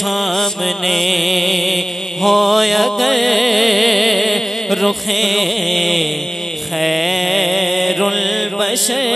सामने हो अगर रुखे खैरुल बशर।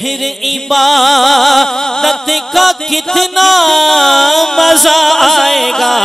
फिर इबादत का कितना मज़ा आएगा।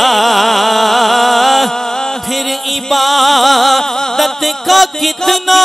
फिर इबादत का कितना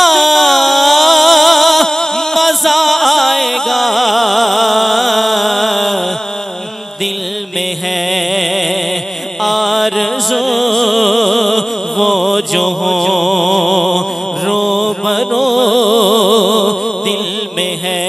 मज़ा आएगा।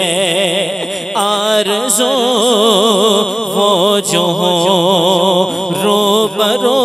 है आरज़ू वो जो हो रो बरो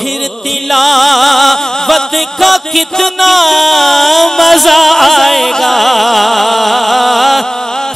फिर तिलावत का कितना मज़ा आएगा।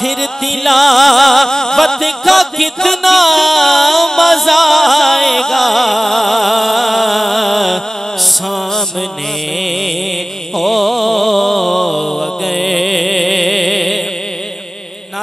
फिर तिलावत का कितना मज़ा आएगा। सामने हो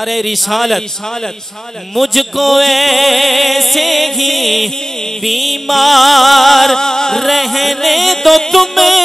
नारे रिसालत, मुझको ऐसे ही बीमार रहने दो तुम्हें।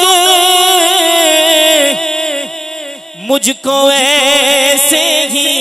मुझको ऐसे ही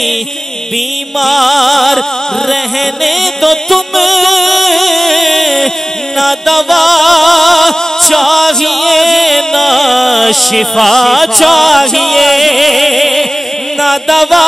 बीमार रहने दो तुम ना दवा चाहिए, ना शिफा चाहिए, ना दवा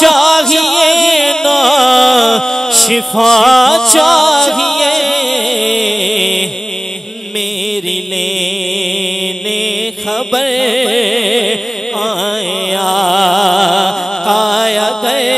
चाहिए ना, शिफा चाहिए। मेरी लेने खबर आया आया गए।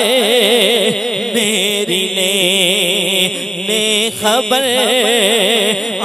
मेरी लेने खबर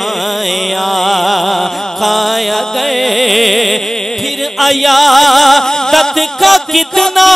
आया खाया गए। फिर आया दत का कितना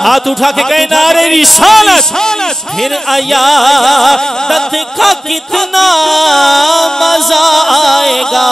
हाथ उठा के कहे नारे रिसालत। फिर आया दत का कितना मज़ा आएगा?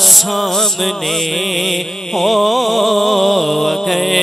सामने हो गए।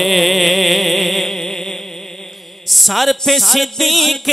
सर पे सिद्दीक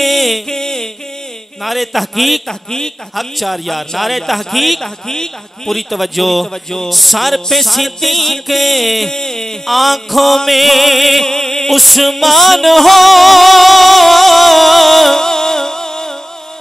नारे तहकीक तहकीक हक चार यार नारे तहकीक तहकीक पूरी तवज्जो सर पे सिद्दीक आँखों में उस्मान हो।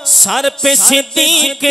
सर पे सिद्दीक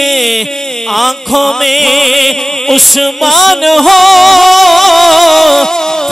आँखों में उस्मान हो।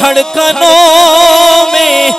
धड़कनों में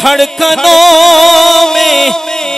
धड़कनों में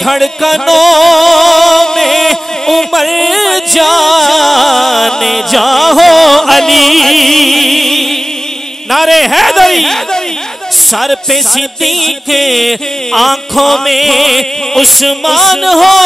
धड़कनों में उमर जाने जाहो अली। नारे हैदरी, सर पे सिद्दीक, आँखों में उस्मान हो,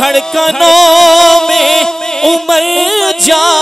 धड़कनों में उमर जाने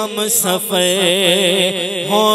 हम सफ़र हो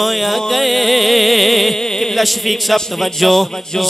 गए। लशफीक सब तवज्जो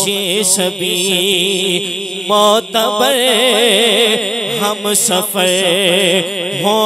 ये सभी मोतबर हम सफ़र हो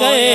गए।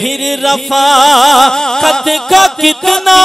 फिर रफा कत का कितना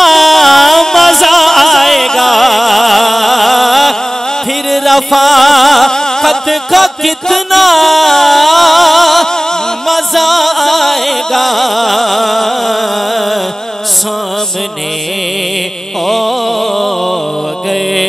मज़ा आएगा। फिर रफा कत का कितना मज़ा आएगा सामने ओ गए।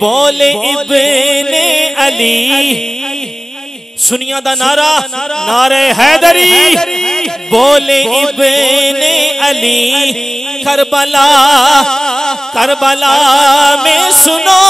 बोले इब्ने अली। सुनिया दा नारा, नारे हैदरी। बोले इब्ने अली, करबला करबला में सुनो।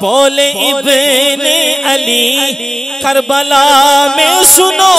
बोले इब्ने अली करबला में सुनो,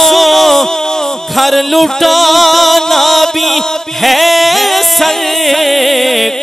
घर लुटाना भी है, सर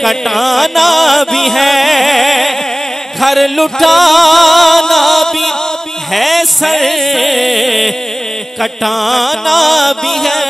कटाना भी है। घर लुटाना भी है, सर कटाना भी है।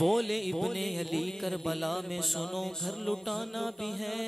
बोले इब्ने अली कर करबला में सुनो घर लुटाना भी है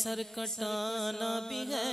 सर कटाना भी है।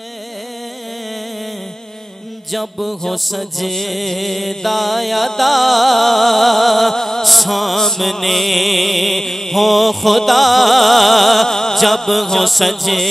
जब हो सजे दायादा सामने हो खुदा जब हो सजे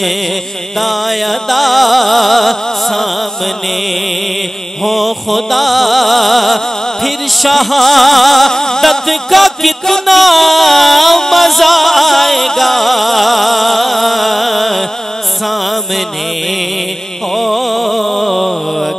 दायादा सामने हो खुदा शहादत का कितना मज़ा आएगा। सामने हो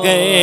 गए।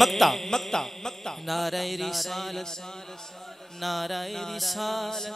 मक्ता मक्ता मक्ता। नाराय रिसालत नाराय रिसालत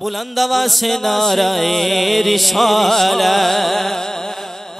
बुलंदवा से नाराय रिसालत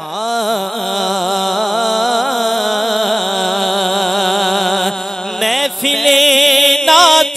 महफिले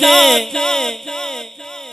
नाथ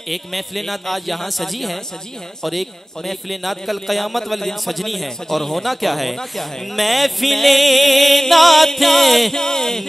एक महफिल नाथ आज यहाँ सजी है सजी है और एक महफिल नाथ कल कयामत वाले दिन सजनी है। और होना क्या है? महफिल नाथ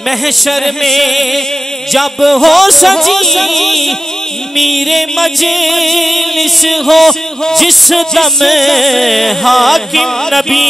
महशर में जब हो सजी, मीरे मजलिस हो, जिस दम हाकिम नबी,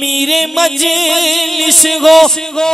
मीरे मजलिस हो,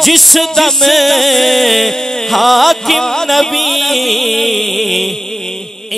जिस दम हाकिम नबी,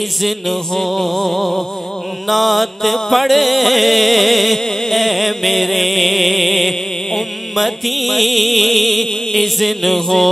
इज़्न हो, नात ए मेरे उम्मती, इज़्न हो,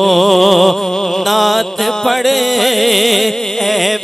नात ए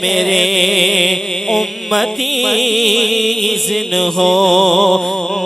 मेरे उम्मती, इज़्न हो,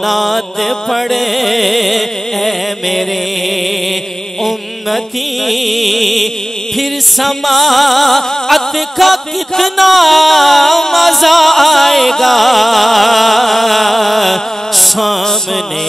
नात ए मेरे उम्मती फिर समाअत का कितना मज़ा आएगा। सामने